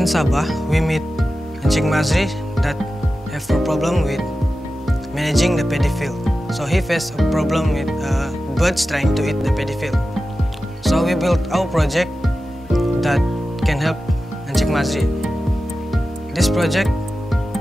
In Sabah, we meet Encik Mazri that have a problem with managing the paddy field. So he faced a problem with uh, birds trying to eat the paddy field. So we built our project that can help Encik Mazri. This project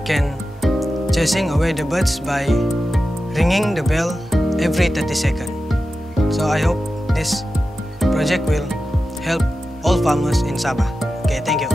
can chasing away the birds by ringing the bell every 30 seconds. So I hope this project will help all farmers in Sabah. Okay, thank you.